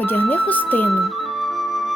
Одягни хустину,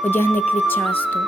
одягни квітчасту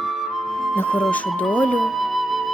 на хорошу долю,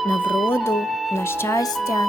на вроду, на щастя.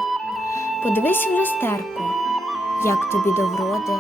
Подивись в люстерко, як тобі до вроди,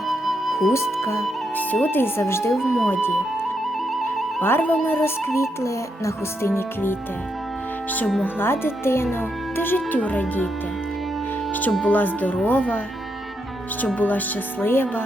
хустка всюди й завжди в моді. Барвами розквітли на хустині квіти, щоб могла дитино ти життю радіти, щоб була здорова, щоб була щаслива,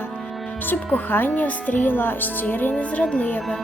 щоб кохання встріла щире й незрадливе.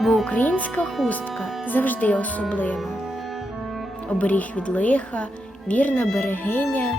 Бо українська хустка завжди особлива. Оберіг від лиха, вірна берегиня.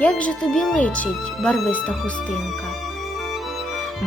Як же тобі личить барвиста хустинка?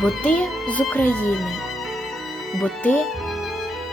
Бо ти з України, бо ти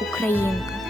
українка.